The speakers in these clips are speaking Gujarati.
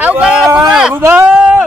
આવું રઘુબા.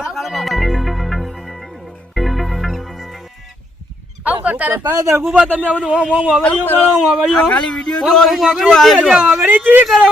આવું કરતા રહે. કરતા હતા, તમે આ બધું ઓમ ઓમ વગાડ્યું કરો, ઓમ વગાડ્યું. ખાલી વીડિયો ઓમ જોવો, ઓમ વીડિયો વગાડી જોવો, ચી, આ જો. વગાડી ચી કરો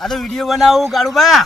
આ તો વીડિયો બનાવું કાળુબા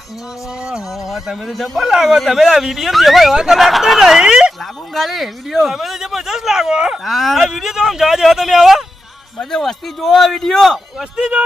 ઓહો, તમે તો જબર લાગો તમે આ વીડિયો જેવો એવા તો લાગતો નહીં. લાગુ ખાલી વીડિયો. તમે તો જબરજસ્ત લાગો. આ વીડિયો તો આમ જવા દેવો તમે હવે. બધે વસ્તી જોવો વીડિયો. વસ્તી જો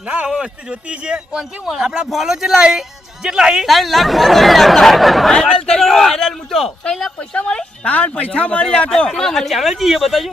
ના વસ્તી જોતી છે. કોણથી મળે? આપણા ફોલો ચેટલા હે? જેટલા લાખ ફોલો હે આપણા. વાયરલ થઈ વાયરલ મૂકો. ત્રણ લાખ પૈસા મળે? તાન પૈસા મળી આ તો. ચેનલ જી એ બતાજો.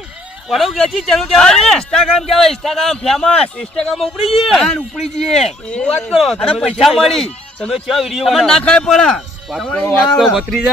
વડો ગેચી ચેનલ કહેવાય? ઇન્સ્ટાગ્રામ કેવાય ઇન્સ્ટાગ્રામ ફેમસ ઇન્સ્ટાગ્રામ ઉપડી જઈએ. ઉપડી જઈએ. વાત કરો? અને પૈસા મળી. તમે ક્યાં વીડિયો તમને ના ખાય પડે વાત તમારે કરો ના વાત કરો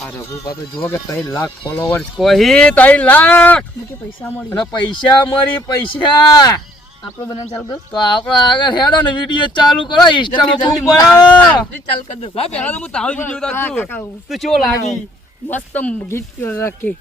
આ રઘુપા તો જુઓ કે ત્રણ લાખ ફોલોવર્સ કોઈ ત્રણ લાખ. પૈસા મળી. પૈસા મળી પૈસા. આપણો બનાવ ચાલુ કર. તો આપણે આગળ હેડો ને વીડિયો ચાલુ કરો ઇન્સ્ટામાં બૂમ પાડો ચાલ કર દો. લા પહેલા તો હું તારો વિડિયો હા, ઉતારતું તું ચો લાગી? મસ્ત ગીત રાખી.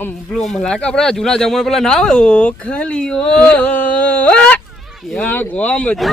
આમ પેલું આમ લાગે આપણે જૂના જમાના પેલા ના હોય. ઓ ખલીઓ. યા ગોમ જો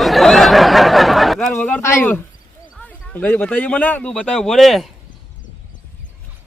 વગાડ વગાડ તો. ગઈ બતાવી મને તું બતાવ વડે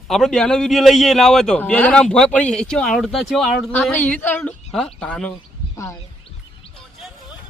આપણે બેનો વીડિયો લઈએ ના હોય તો. બે હા. જણા ભોય પડી છો આવડતા છો આવડતા આપણે એવી તો આવડું હા. તાનો. હા.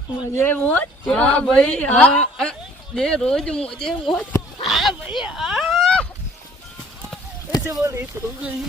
મજે મોજ હા ભાઈ હા. જે રોજ મોજે મોજ હા ભાઈ હા એસે બોલી તો ગઈ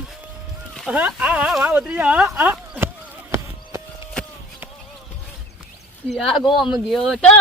હા હા હા ઉતરી જા હા હા. યા ગો ગયો તો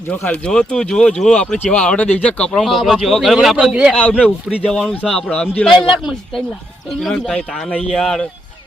જો ખાલી જો તું જો જો આપણે જેવા આવડે દેખ જા કપડા બપડા જેવો કરે પણ આપણે આપણે ઉપરી જવાનું છે આપણે સમજી લે લાખ મસ્ત તઈ લાખ તા નહીં યાર.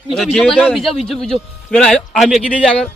બીજો બીજો બીજો બીજો પેલા આ મેકી દેજે આગળ.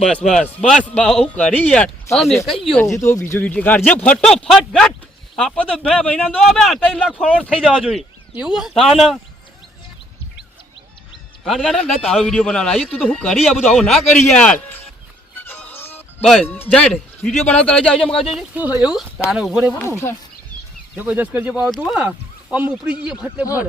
બસ બસ બસ બહુ કરી યાર. અમે મેં કહી ગયો. હજી તો બીજો વીડિયો જે ફટોફટ ગાડ. આપો તો બે મહિના દો બે ત્રણ લાખ ફોલોવર થઈ જવા જોઈએ. એવું તા ને ગાડ ગાડ કાઢ, તારો વીડિયો આજે તું તો હું કરી આ બધું? આવું ના કરી યાર. બસ જાય વીડિયો બનાવતા રહેજે આવજો મગાવજો. શું એવું? તાને ઊભો રે બરો જબરજસ્ત કરજે પાવ તું હા. આમ ઉપરી જઈએ ફટલે ફટ.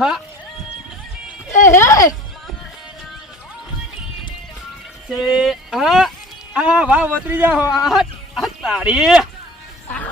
હા. એ હે? છે. હા આ વાહ વતરી જાઓ. આ આ તારી.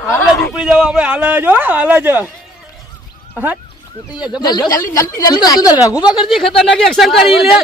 હાલ જ ઉપડી જાવ આપણે. હાલ જ હો હાલ જ. હા. જલ્દી જલ્દી જલ્દી જલ્દી રઘુબા કરજી ખતરનાક એક્શન કરી લે.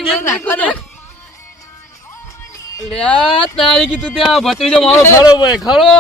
તારી કીધું ત્યાં ભત્રીજો મારો ખરો ભાઈ ખરો.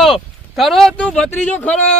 ખરો તું ભત્રીજો ખરો.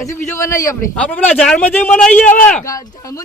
હજી બીજો બનાવીએ આપણે. આપણે પેલા ઝાડમાં જઈ મનાઈએ હવે.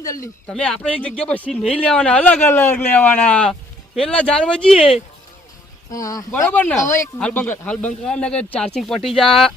જલ્દી. તમે આપણે એક જગ્યા પર સીન નહીં લેવાના અલગ અલગ લેવાના. પેલા ઝાડમાં જઈએ. બરોબર ને? હાલ બંધ હાલ બંધ ને ચાર્જિંગ પટી જા.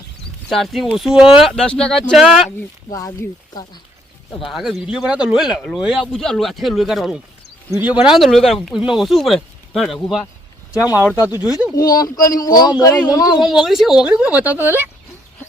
ચાર્જિંગ ઓછું હોય દસ ટકા જ છે. વાગ્યું વાગે વીડિયો બનાવ તો લોહી લોહી આપું છું લોહી લોહી કરવાનું વીડિયો બનાવ તો લોહી કર એમને ઓછું પડે. ભાઈ રઘુભા જેમ આવડતા તું જોઈ તું? ઓમ કરી ઓમ કરી ઓમ ઓગળી છે ઓગળી પણ બતાવતો એટલે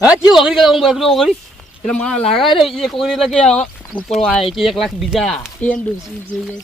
હા જી ઓગળી કરે? ઓમ ઓગળી ઓગળી. એટલે મારા લાગે રે એક ઓગળી એટલે કે ઉપર આય કે એક લાખ બીજા. એમ ડોસી જોઈએ.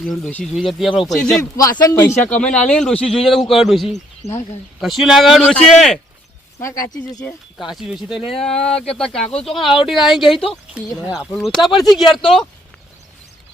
ડોસી જોઈ જતી આપણે પૈસા વાસણ પૈસા કમે ના ને ડોસી જોઈ જાય હું કરે ડોસી ના કરે. કશું ના કરે ડોસી ના કાચી જશે. તો લે કે તા કાકો તો આવડી આવી ગઈ તો? આપણે લોચા પરથી ઘેર તો.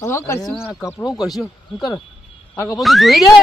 હવે કરશું. કપડું કરશું. શું કર? આ કપડું તો જોઈ દે.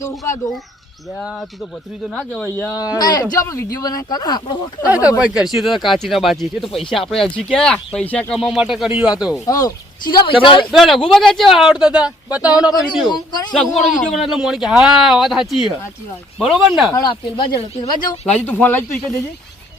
તો હું કા દઉં યાર તું તો ભત્રી તો ના કહેવાય યાર. જો આપણે વીડિયો બનાવી કરો આપણો હક તો ભાઈ કરશું તો કાચી ના બાચી એ તો પૈસા આપણે હજી ક્યાં? પૈસા કમાવા માટે કર્યું આ તો. હો સીધા પૈસા કે આવડતા હતા? બતાવો ને આપણો ઓમ વીડિયો કરી, રઘુબાનો ઓમ. વીડિયો બનાવ એટલે મોણી કે હા વાત સાચી સાચી વાત. બરોબર ને? હાલો આ પેલ બાજુ પેલ લાજી તું ફોન લાજી તું ઈ દેજે.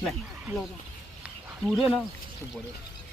લે. લો, લો. તું રે ને. તું બોલે?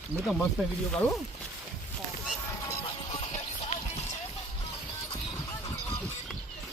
હું તો મસ્ત વીડિયો કાઢું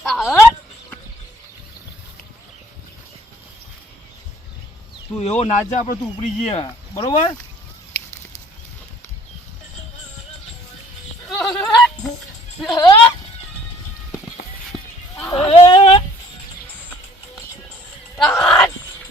આ, તું એવો નાચે આપણે તું ઉપડી જઈએ બરોબર?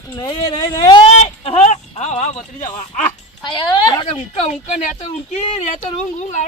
નહીં નહીં નહીં હા હા વાહ બતરી જા વાહ ઊંકા ઊંકા ઊંઘ ઊંઘ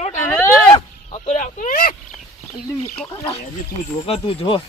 તું જો કે તું જો.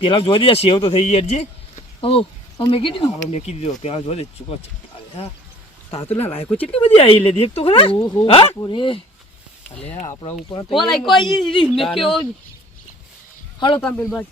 પેલા જોઈ દે સેવ તો થઈ ગઈ અરજી અમે કીધું. હવે મેં કીધું જો પેલા જોઈ દે ચૂકો અરે હા તા તો લા લાયકો કેટલી બધી આવી લે દેખ તો ખરા. ઓહો હા? અલે આપણા ઉપર તો આઈ કોઈ. ઈ મેં તાને. કેવો હાલો તાંબેલ બાજ.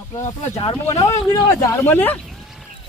આપણા આપણા ઝાડમાં બનાવો ગીરો ઝાડમાં ને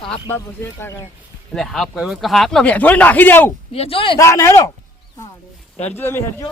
હાફ બાપ છે કાકા. એટલે હાફ કર્યો કે હાફ નો ભેંસો નાખી દેવું. વેચો ને તાન હેરો હા હેરજો તમે હેરજો